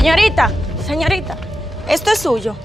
Señorita, señorita, esto es suyo.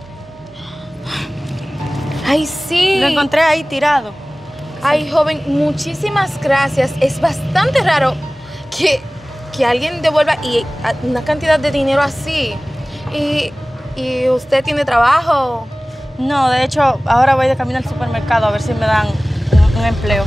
Ay, sí. Lo encontré ahí tirado. Ay, joven, muchísimas gracias. Es bastante raro que, que alguien devuelva y a- una cantidad de dinero así. Y, y usted tiene trabajo. No, de hecho, ahora voy de camino al supermercado a ver si me dan un, un empleo.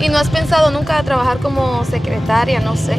¿Y no has pensado nunca trabajar como secretaria? No sé.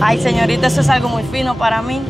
Ay, señorita, eso es algo muy fino para mí.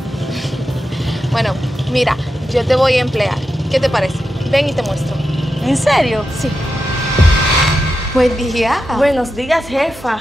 Bueno, mira, yo te voy a emplear. ¿Qué te parece? Ven y te muestro. ¿En serio? Sí. Buen día. Buenos días, jefa.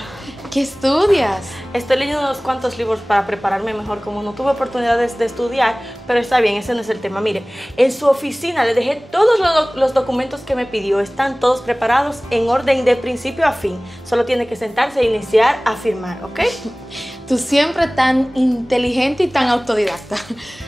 ¿Qué estudias? Estoy leyendo unos cuantos libros para prepararme mejor, como no tuve oportunidades de estudiar, pero está bien, ese no es el tema. Mire, en su oficina le dejé todos los, doc- los documentos que me pidió, están todos preparados en orden de principio a fin. Solo tiene que sentarse e iniciar a firmar, ¿ok? Tú siempre tan inteligente y tan autodidacta.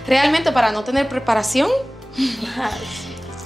Realmente para no tener preparación,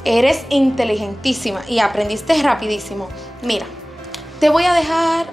eres inteligentísima y aprendiste rapidísimo. Mira, te voy a dejar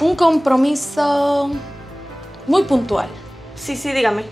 un compromiso muy puntual. Sí, sí, dígame.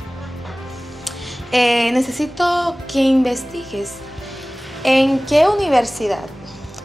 Eh, necesito que investigues en qué universidad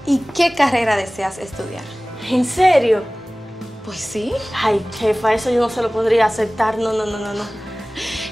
y qué carrera deseas estudiar. ¿En serio? Pues sí, Ay, jefa, eso yo no se lo podría aceptar. No, no, no, no, no.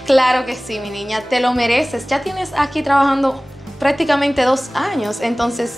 claro que sí, mi niña, te lo mereces. Ya tienes aquí trabajando prácticamente dos años, entonces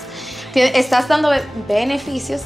estás dando be- beneficios.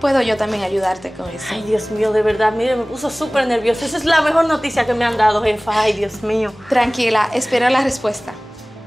Puedo yo también ayudarte con eso. Ay, Dios mío, de verdad, mire, me puso súper nerviosa. Esa es la mejor noticia que me han dado, jefa. Ay, Dios mío. Tranquila, espera la respuesta.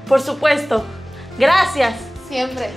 Por supuesto. Gracias. Siempre.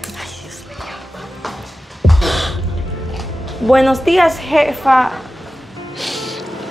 Buenos días, jefa.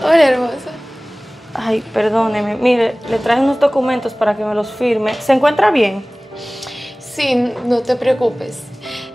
Hola, hermosa. Ay, perdóneme. Mire, le traje unos documentos para que me los firme. ¿Se encuentra bien? Sí, no te preocupes.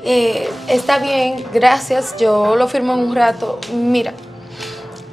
Eh, está bien, gracias. Yo lo firmo en un rato. Mira,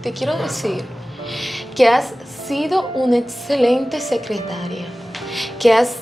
te quiero decir que has sido una excelente secretaria, que has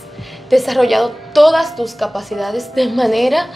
desarrollado todas tus capacidades de manera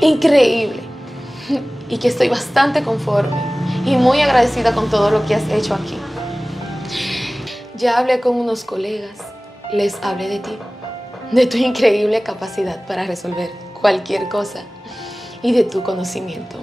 increíble y que estoy bastante conforme y muy agradecida con todo lo que has hecho aquí. Ya hablé con unos colegas, les hablé de ti, de tu increíble capacidad para resolver cualquier cosa y de tu conocimiento.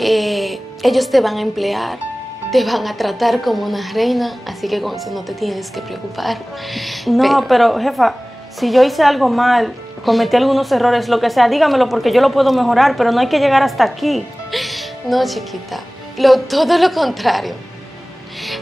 Eh, ellos te van a emplear, te van a tratar como una reina, así que con eso no te tienes que preocupar. No, pero, jefa, si yo hice algo mal, cometí algunos errores, lo que sea, dígamelo porque yo lo puedo mejorar, pero no hay que llegar hasta aquí. No, chiquita, lo, todo lo contrario.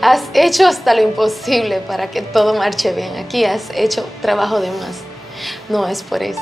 Has hecho hasta lo imposible para que todo marche bien. Aquí has hecho trabajo de más. No es por eso.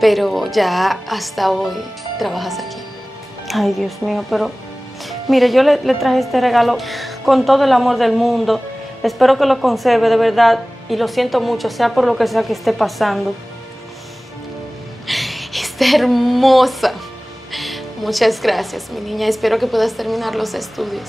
Pero ya hasta hoy trabajas aquí. Ay, Dios mío, pero mire, yo le, le traje este regalo con todo el amor del mundo. Espero que lo conserve de verdad y lo siento mucho, sea por lo que sea que esté pasando. Está hermosa. Muchas gracias, mi niña. Espero que puedas terminar los estudios.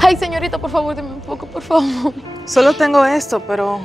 Ay, señorita, por favor, deme un poco, por favor. Solo tengo esto, pero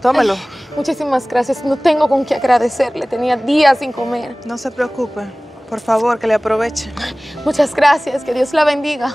tómelo. Muchísimas gracias. No tengo con qué agradecerle. Tenía días sin comer. No se preocupe. Por favor, que le aproveche. Muchas gracias. Que Dios la bendiga.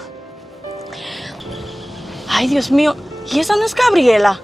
Ay, Dios mío, ¿y esa no es Gabriela?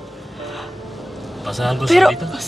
¿Pasa algo, Pero, señorita?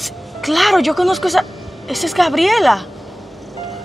claro, yo conozco esa... Esa es Gabriela.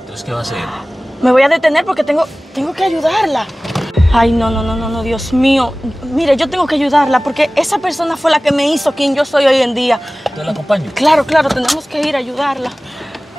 Entonces, ¿qué va a hacer? Me voy a detener porque tengo, tengo que ayudarla. Ay, no, no, no, no, no, Dios mío. Mire, yo tengo que ayudarla porque esa persona fue la que me hizo quien yo soy hoy en día. ¿Te la acompaño? Claro, claro, tenemos que ir a ayudarla.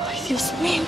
Ay, Dios mío.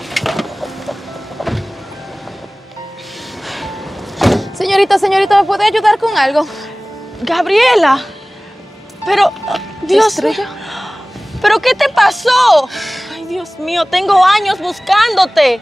Señorita, señorita, ¿me puede ayudar con algo? Gabriela. Pero, Dios ¿Estrella? ¿Pero qué te pasó? Dios mío, tengo años buscándote.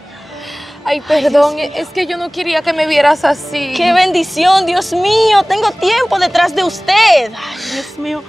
Ay, perdón, es que yo no quería que me vieras así. ¡Qué bendición, Dios mío! Tengo tiempo detrás de usted. Ay, Dios mío.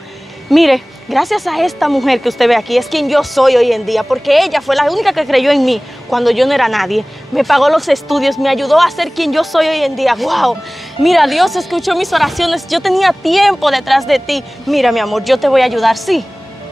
Mire, gracias a esta mujer que usted ve aquí, es quien yo soy hoy en día, porque ella fue la única que creyó en mí cuando yo no era nadie. Me pagó los estudios, me ayudó a ser quien yo soy hoy en día. ¡Wow! Mira, Dios escuchó mis oraciones. Yo tenía tiempo detrás de ti. Mira, mi amor, yo te voy a ayudar, sí.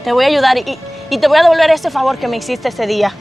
Te voy a ayudar y, y te voy a devolver ese favor que me hiciste ese día.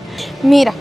Mira,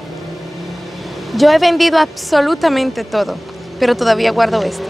yo he vendido absolutamente todo, pero todavía guardo esto.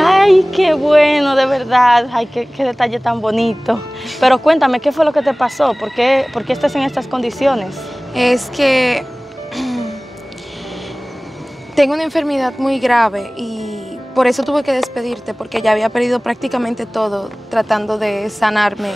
Ay, qué bueno, de verdad. Ay, qué, qué detalle tan bonito. Pero cuéntame, ¿qué fue lo que te pasó? ¿Por qué, por qué estás en estas condiciones? Es que tengo una enfermedad muy grave y por eso tuve que despedirte, porque ya había perdido prácticamente todo tratando de sanarme,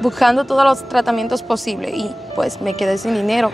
buscando todos los tratamientos posibles y pues me quedé sin dinero.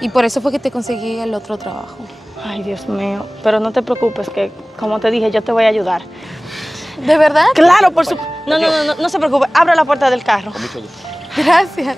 Y por eso fue que te conseguí el otro trabajo. Ay, Dios mío. Pero no te preocupes, que como te dije, yo te voy a ayudar. ¿De verdad? Claro, por supuesto. No, no, no, no, no se preocupe. Abra la puerta del carro. Gracias.